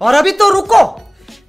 और अभी तो रुको।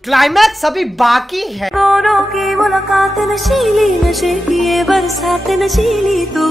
क्लाइमैक्स अभी बाकी है। दोनों की मुलाकात नशीली नशे किए बरसात नशीली तू।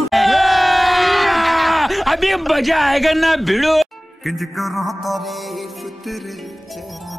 अभी मज़ा आएगा ना भिड़ो। किंज करो तारीफ़ तेरे चेहरे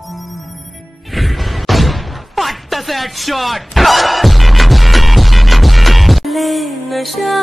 ले नशा।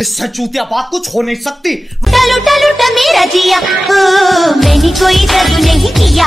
इससे चूतिया बात कुछ हो नहीं सकती। लूटा लूटा मेरा जिया। ओ, मैंने कोई जादू नहीं किया।